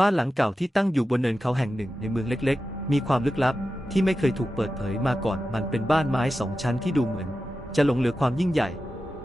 บ้านหลังเก่าที่ตั้งอยู่บนเนินเขาแห่งหนึ่งในเมืองเล็กๆ มีความลึกลับที่ไม่เคยถูกเปิดเผยมาก่อน มันเป็นบ้านไม้สองชั้นที่ดูเหมือน จะหลงเหลือความยิ่งใหญ่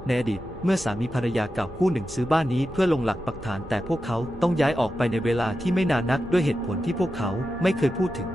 ในอดีตเมื่อสามีภรรยาเก่าคู่หนึ่งซื้อบ้านนี้เพื่อลงหลักปักฐานแต่พวกเขาต้องย้ายออกไปในเวลาที่ไม่นานนักด้วยเหตุผลที่พวกเขาไม่เคยพูดถึง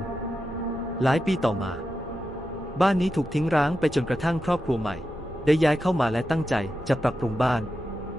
หลายปีต่อมา บ้านนี้ถูกทิ้งร้างไปจนกระทั่งครอบครัวใหม่ ได้ย้ายเข้ามาและตั้งใจจะปรับปรุงบ้าน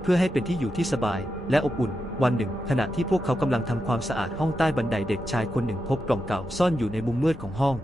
เพื่อให้เป็นที่อยู่ที่สบายและอบอุ่น วันหนึ่ง ขณะที่พวกเขากำลังทำความสะอาดห้องใต้บันไดเด็กชายคนหนึ่งพบกล่องเก่าซ่อนอยู่ในมุมมืดของห้อง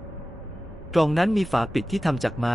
กล่องนั้นมีฝาปิดที่ทำจากไม้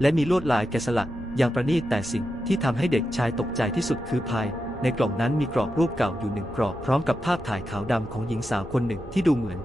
และมีลวดลายแกะสลักอย่างประณีตแต่สิ่งที่ทำให้เด็กชายตกใจที่สุดคือภาย ในกล่องนั้นมีกรอบรูปเก่าอยู่หนึ่งกรอบพร้อมกับภาพถ่ายขาวดำของหญิงสาวคนหนึ่งที่ดูเหมือน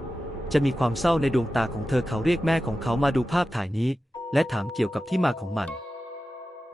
จะมีความเศร้าในดวงตาของเธอเขาเรียกแม่ของเขามาดูภาพถ่ายนี้ และถามเกี่ยวกับที่มาของมัน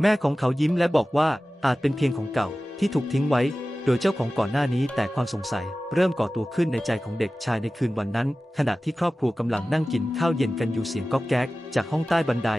แม่ของเขายิ้มและบอกว่าอาจเป็นเพียงของเก่าที่ถูกทิ้งไว้ โดยเจ้าของก่อนหน้านี้แต่ความสงสัยเริ่มก่อตัวขึ้นในใจของเด็กชายในคืนวันนั้น ขณะที่ครอบครัวกำลังนั่งกินข้าวเย็นกันอยู่เสียงก๊อกแก๊กจากห้องใต้บันได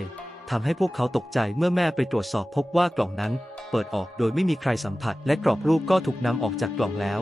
ทำให้พวกเขาตกใจเมื่อแม่ไปตรวจสอบพบว่ากล่องนั้น เปิดออกโดยไม่มีใครสัมผัส และกรอบรูปก็ถูกนำออกจากกล่องแล้ว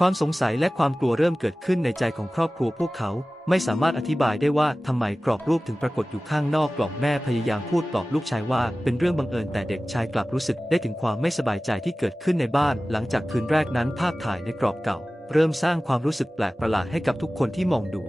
ความสงสัยและความกลัวเริ่มเกิดขึ้นในใจของครอบครัวพวกเขา ไม่สามารถอธิบายได้ว่าทำไมกรอบรูปถึงปรากฏอยู่ข้างนอกกล่องแม่พยายามพูดปลอบลูกชายว่าเป็นเรื่องบังเอิญแต่เด็กชายกลับรู้สึกได้ถึงความไม่สบายใจที่เกิดขึ้นในบ้าน หลังจากคืนแรกนั้นภาพถ่ายในกรอบเก่า เริ่มสร้างความรู้สึกแปลกประหลาดให้กับทุกคนที่มองดู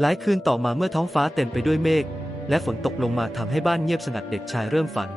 หลายคืนต่อมาเมื่อท้องฟ้าเต็มไปด้วยเมฆและฝนตกลงมาทำให้บ้านเงียบสงัดเด็กชายเริ่มฝัน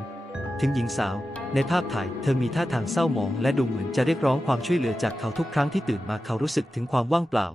ถึงหญิงสาว ในภาพถ่ายเธอมีท่าทางเศร้าหมองและดูเหมือนจะเรียกร้องความช่วยเหลือจากเขาทุกครั้งที่ตื่นมาเขารู้สึกถึงความว่างเปล่า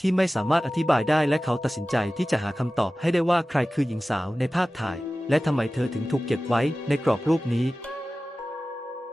ที่ไม่สามารถอธิบายได้และเขาตัดสินใจที่จะหาคำตอบให้ได้ว่าใครคือหญิงสาวในภาพถ่าย และทำไมเธอถึงถูกเก็บไว้ในกรอบรูปนี้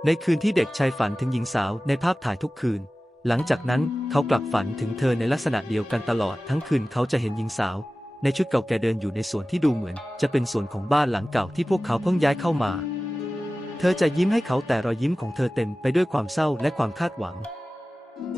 ในคืนที่เด็กชายฝันถึงหญิงสาวในภาพถ่ายทุกคืน หลังจากนั้นเขากลับฝันถึงเธอในลักษณะเดียวกันตลอดทั้งคืนเขาจะเห็นหญิงสาว ในชุดเก่าแก่เดินอยู่ในสวนที่ดูเหมือน จะเป็นสวนของบ้านหลังเก่าที่พวกเขาเพิ่งย้ายเข้ามา เธอจะยิ้มให้เขาแต่รอยยิ้มของเธอเต็มไปด้วยความเศร้าและความคาดหวัง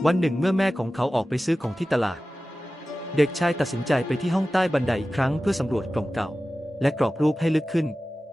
วันหนึ่งเมื่อแม่ของเขาออกไปซื้อของที่ตลาด เด็กชายตัดสินใจไปที่ห้องใต้บันไดอีกครั้งเพื่อสำรวจกล่องเก่า และกรอบรูปให้ลึกขึ้น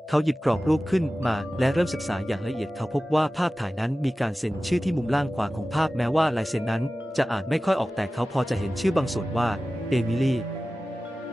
เขาหยิบกรอบรูปขึ้นมาและเริ่มศึกษาอย่างละเอียดเขาพบว่าภาพถ่ายนั้นมีการเซ็นชื่อที่มุมล่างขวาของภาพแม้ว่าลายเซ็นนั้น จะอ่านไม่ค่อยออกแต่เขาพอจะเห็นชื่อบางส่วนว่าเอมิลี่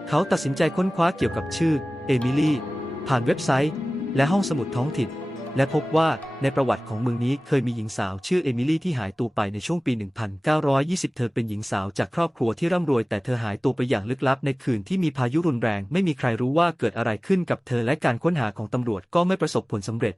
เขาตัดสินใจค้นคว้าเกี่ยวกับชื่อเอมิลี่ผ่านเว็บไซต์ และห้องสมุดท้องถิ่น และพบว่าในประวัติของเมืองนี้เคยมีหญิงสาวชื่อเอมิลี่ที่หายตัวไปในช่วงปี 1920 เธอเป็นหญิงสาวจากครอบครัวที่ร่ำรวย แต่เธอหายตัวไปอย่างลึกลับในคืนที่มีพายุรุนแรง ไม่มีใครรู้ว่าเกิดอะไรขึ้นกับเธอและการค้นหาของตำรวจก็ไม่ประสบผลสำเร็จ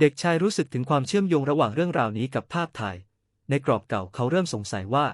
เด็กชายรู้สึกถึงความเชื่อมโยงระหว่างเรื่องราวนี้กับภาพถ่าย ในกรอบเก่าเขาเริ่มสงสัยว่า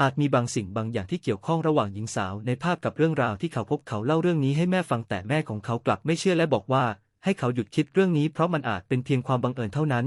อาจมีบางสิ่งบางอย่างที่เกี่ยวข้องระหว่างหญิงสาวในภาพกับเรื่องราวที่เขาพบเขาเล่าเรื่องนี้ให้แม่ฟังแต่แม่ของเขากลับไม่เชื่อและบอกว่า ให้เขาหยุดคิดเรื่องนี้เพราะมันอาจเป็นเพียงความบังเอิญเท่านั้น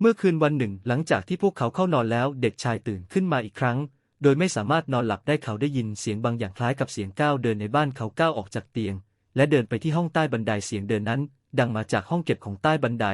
เมื่อคืนวันหนึ่งหลังจากที่พวกเขาเข้านอนแล้วเด็กชายตื่นขึ้นมาอีกครั้ง โดยไม่สามารถนอนหลับได้เขาได้ยินเสียงบางอย่างคล้ายกับเสียงก้าวเดินในบ้านเขาก้าวออกจากเตียง และเดินไปที่ห้องใต้บันไดเสียงเดินนั้น ดังมาจากห้องเก็บของใต้บันได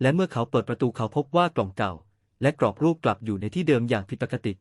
และเมื่อเขาเปิดประตูเขาพบว่ากล่องเก่า และกรอบรูปกลับอยู่ในที่เดิมอย่างผิดปกติ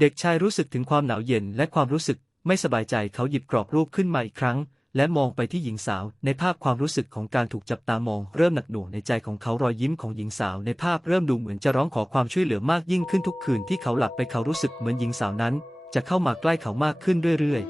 เด็กชายรู้สึกถึงความหนาวเย็นและความรู้สึกไม่สบายใจเขาหยิบกรอบรูปขึ้นมาอีกครั้ง และมองไปที่หญิงสาว ในภาพความรู้สึกของการถูกจับตามอง เริ่มหนักหน่วงในใจของเขารอยยิ้มของหญิงสาวในภาพเริ่มดูเหมือนจะร้องขอความช่วยเหลือมากยิ่งขึ้นทุกคืนที่เขาหลับไปเขารู้สึกเหมือนหญิงสาวนั้น จะเข้ามาใกล้เขามากขึ้นเรื่อย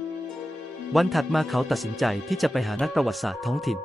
ๆ วันถัดมาเขาตัดสินใจที่จะไปหานักประวัติศาสตร์ท้องถิ่น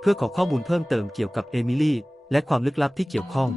เพื่อขอข้อมูลเพิ่มเติมเกี่ยวกับเอมิลี่และความลึกลับที่เกี่ยวข้อง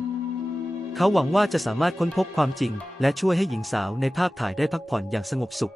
เขาหวังว่าจะสามารถค้นพบความจริง และช่วยให้หญิงสาวในภาพถ่ายได้พักผ่อนอย่างสงบสุข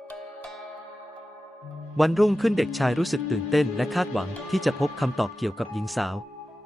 วันรุ่งขึ้นเด็กชายรู้สึกตื่นเต้นและคาดหวังที่จะพบคำตอบเกี่ยวกับหญิงสาว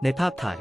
ในภาพถ่าย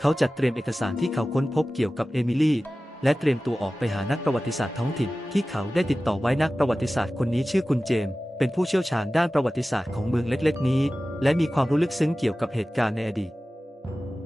เขาจัดเตรียมเอกสารที่เขาค้นพบเกี่ยวกับเอมิลี่และเตรียมตัวออกไปหานักประวัติศาสตร์ท้องถิ่น ที่เขาได้ติดต่อไว้นักประวัติศาสตร์คนนี้ชื่อคุณเจมส์เป็นผู้เชี่ยวชาญด้านประวัติศาสตร์ของเมืองเล็ก ๆ นี้ และมีความรู้ลึกซึ้งเกี่ยวกับเหตุการณ์ในอดีต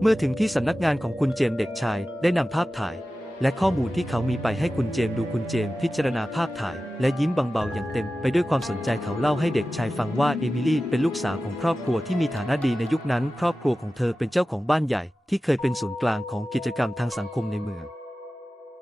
เมื่อถึงที่สำนักงานของคุณเจมส์เด็กชายได้นำภาพถ่าย และข้อมูลที่เขามีไปให้คุณเจมส์ดูคุณเจมส์พิจารณาภาพถ่าย และยิ้มบางเบาอย่างเต็ม ไปด้วยความสนใจเขาเล่าให้เด็กชายฟังว่าเอมิลี่เป็นลูกสาวของครอบครัวที่มีฐานะดีในยุคนั้น ครอบครัวของเธอเป็นเจ้าของบ้านใหญ่ ที่เคยเป็นศูนย์กลางของกิจกรรมทางสังคมในเมือง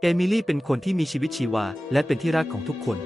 เอมิลี่เป็นคนที่มีชีวิตชีวา และเป็นที่รักของทุกคน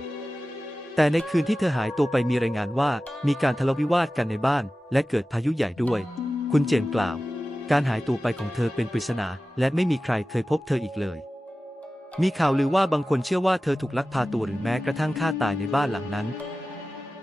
แต่ในคืนที่เธอหายตัวไปมีรายงานว่า มีการทะเลาะวิวาทกันในบ้าน และเกิดพายุใหญ่ด้วย คุณเจมส์กล่าว การหายตัวไปของเธอเป็นปริศนา และไม่มีใครเคยพบเธออีกเลย มีข่าวลือว่าบางคนเชื่อว่าเธอถูกลักพาตัวหรือแม้กระทั่งฆ่าตายในบ้านหลังนั้น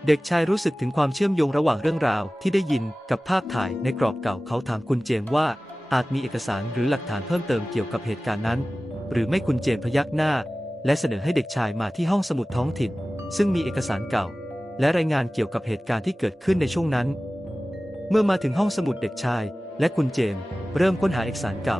เด็กชายรู้สึกถึงความเชื่อมโยงระหว่างเรื่องราวที่ได้ยินกับภาพถ่ายในกรอบเก่าเขาถามคุณเจมส์ว่า อาจมีเอกสารหรือหลักฐานเพิ่มเติมเกี่ยวกับเหตุการณ์นั้น หรือไม่คุณเจมส์พยักหน้า และเสนอให้เด็กชายมาที่ห้องสมุดท้องถิ่น ซึ่งมีเอกสารเก่า และรายงานเกี่ยวกับเหตุการณ์ที่เกิดขึ้นในช่วงนั้น เมื่อมาถึงห้องสมุดเด็กชาย และคุณเจมส์เริ่มค้นหาเอกสารเก่า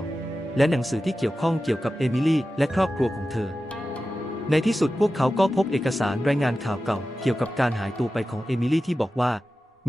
และหนังสือที่เกี่ยวข้องเกี่ยวกับเอมิลี่และครอบครัวของเธอ ในที่สุดพวกเขาก็พบเอกสารรายงานข่าวเก่าเกี่ยวกับการหายตัวไปของเอมิลี่ที่บอกว่า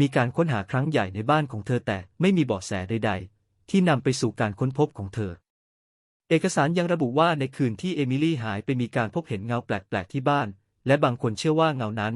มีการค้นหาครั้งใหญ่ในบ้านของเธอแต่ไม่มีเบาะแสใด ๆ ที่นำไปสู่การค้นพบของเธอเอกสารยังระบุว่าในคืนที่เอมิลี่หายไปมีการพบเห็นเงาแปลกๆที่บ้าน และบางคนเชื่อว่าเงานั้น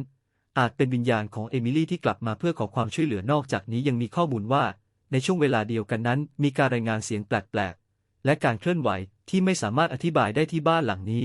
อาจเป็นวิญญาณของเอมิลี่ที่กลับมาเพื่อขอความช่วยเหลือนอกจากนี้ยังมีข้อมูลว่า ในช่วงเวลาเดียวกันนั้น มีการรายงานเสียงแปลกๆ และการเคลื่อนไหวที่ไม่สามารถอธิบายได้ที่บ้านหลังนี้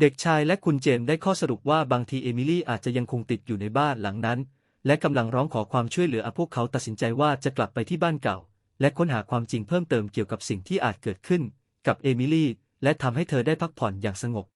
เด็กชายและคุณเจมส์ได้ข้อสรุปว่าบางทีเอมิลี่อาจจะยังคงติดอยู่ในบ้านหลังนั้น และกำลังร้องขอความช่วยเหลือพวกเขาตัดสินใจว่าจะกลับไปที่บ้านเก่า และค้นหาความจริงเพิ่มเติมเกี่ยวกับสิ่งที่อาจเกิดขึ้น กับเอมิลี่และทำให้เธอได้พักผ่อนอย่างสงบ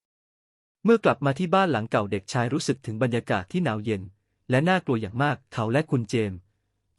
เมื่อกลับมาที่บ้านหลังเก่าเด็กชายรู้สึกถึงบรรยากาศที่หนาวเย็น และน่ากลัวอย่างมากเขาและคุณเจมส์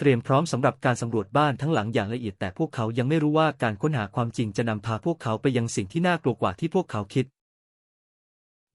เตรียมพร้อมสำหรับการสำรวจบ้านทั้งหลังอย่างละเอียดแต่พวกเขายังไม่รู้ว่าการค้นหาความจริงจะนำพาพวกเขาไปยังสิ่งที่น่ากลัวกว่าที่พวกเขาคิด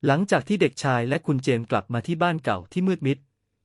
หลังจากที่เด็กชายและคุณเจมส์กลับมาที่บ้านเก่าที่มืดมิด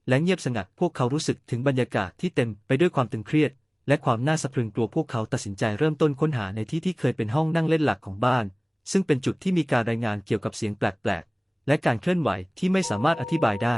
และเงียบสงัดพวกเขารู้สึกถึงบรรยากาศที่เต็มไปด้วยความตึงเครียด และความน่าสะพรึงกลัวพวกเขาตัดสินใจเริ่มต้นค้นหาในที่ที่เคยเป็นห้องนั่งเล่นหลักของบ้าน ซึ่งเป็นจุดที่มีการรายงานเกี่ยวกับเสียงแปลกๆและการเคลื่อนไหวที่ไม่สามารถอธิบายได้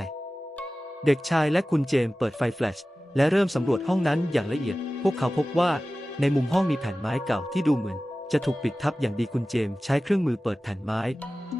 เด็กชายและคุณเจมส์เปิดไฟแฟลช และเริ่มสำรวจห้องนั้นอย่างละเอียด พวกเขาพบว่า ในมุมห้องมีแผ่นไม้เก่าที่ดูเหมือน จะถูกปิดทับอย่างดีคุณเจมส์ใช้เครื่องมือเปิดแผ่นไม้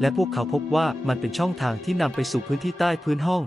และพวกเขาพบว่ามันเป็นช่องทางที่นำไปสู่พื้นที่ใต้พื้นห้อง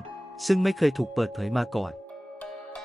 ซึ่งไม่เคยถูกเปิดเผยมาก่อน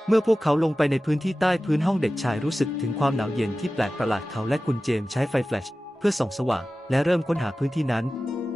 เมื่อพวกเขาลงไปในพื้นที่ใต้พื้นห้องเด็กชายรู้สึกถึงความหนาวเย็นที่แปลกประหลาดเขาและคุณเจมส์ใช้ไฟแฟลชเพื่อส่องสว่าง และเริ่มค้นหาพื้นที่นั้น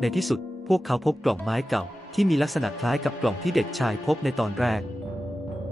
ในที่สุด พวกเขาพบกล่องไม้เก่าที่มีลักษณะคล้ายกับกล่องที่เด็กชายพบในตอนแรก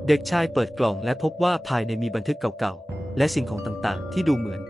เด็กชายเปิดกล่องและพบว่าภายในมีบันทึกเก่าๆ และสิ่งของต่างๆ ที่ดูเหมือน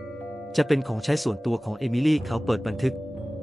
จะเป็นของใช้ส่วนตัวของเอมิลี่เขาเปิดบันทึก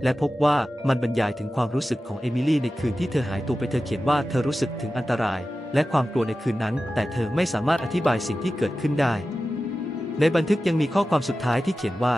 และพบว่ามันบรรยายถึงความรู้สึกของเอมิลี่ในคืนที่เธอหายตัวไปเธอเขียนว่าเธอรู้สึกถึงอันตราย และความกลัวในคืนนั้น แต่เธอไม่สามารถอธิบายสิ่งที่เกิดขึ้นได้ ในบันทึกยังมีข้อความสุดท้ายที่เขียนว่า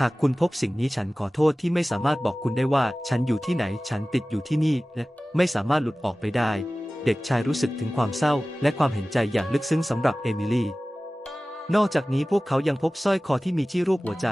หากคุณพบสิ่งนี้ฉันขอโทษที่ไม่สามารถบอกคุณได้ว่า ฉันอยู่ที่ไหน ฉันติดอยู่ที่นี่และไม่สามารถหลุดออกไปได้ เด็กชายรู้สึกถึงความเศร้า และความเห็นใจอย่างลึกซึ้งสำหรับเอมิลี่ นอกจากนี้พวกเขายังพบสร้อยคอที่มีที่รูปหัวใจ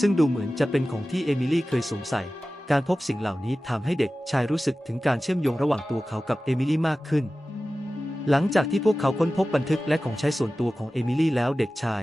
ซึ่งดูเหมือนจะเป็นของที่เอมิลี่เคยสวมใส่ การพบสิ่งเหล่านี้ทำให้เด็กชายรู้สึกถึงการเชื่อมโยงระหว่างตัวเขากับเอมิลี่มากขึ้น หลังจากที่พวกเขาค้นพบบันทึกและของใช้ส่วนตัวของเอมิลี่แล้วเด็กชาย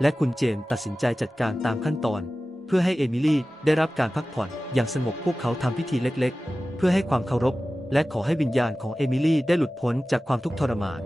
และคุณเจมส์ตัดสินใจจัดการตามขั้นตอน เพื่อให้เอมิลี่ได้รับการพักผ่อนอย่างสงบพวกเขาทำพิธีเล็ก ๆ เพื่อให้ความเคารพ และขอให้วิญญาณของเอมิลี่ได้หลุดพ้นจากความทุกข์ทรมาน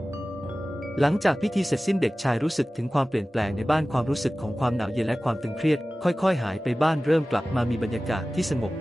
หลังจากพิธีเสร็จสิ้นเด็กชายรู้สึกถึงความเปลี่ยนแปลงในบ้านความรู้สึกของความหนาวเย็นและความตึงเครียด ค่อยๆ หายไปบ้านเริ่มกลับมามีบรรยากาศที่สงบ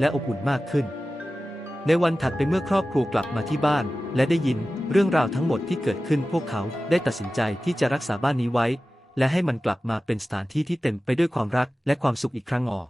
และอบอุ่นมากขึ้น ในวันถัดไปเมื่อครอบครัวกลับมาที่บ้าน และได้ยินเรื่องราวทั้งหมดที่เกิดขึ้นพวกเขาได้ตัดสินใจที่จะรักษาบ้านนี้ไว้ และให้มันกลับมาเป็นสถานที่ที่เต็มไปด้วยความรักและความสุขอีกครั้งออก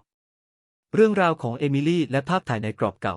เรื่องราวของเอมิลี่และภาพถ่ายในกรอบเก่า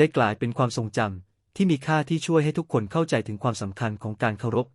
ได้กลายเป็นความทรงจำที่มีค่าที่ช่วยให้ทุกคนเข้าใจถึงความสำคัญของการเคารพ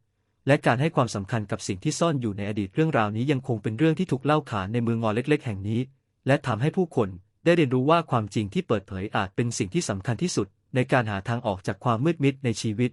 และการให้ความสำคัญกับสิ่งที่ซ่อนอยู่ในอดีตเรื่องราวนี้ยังคงเป็นเรื่องที่ถูกเล่าขานในเมืองงอเล็ก ๆ แห่งนี้ และทำให้ผู้คนได้เรียนรู้ว่าความจริงที่เปิดเผยอาจเป็นสิ่งที่สำคัญที่สุด ในการหาทางออกจากความมืดมิดในชีวิต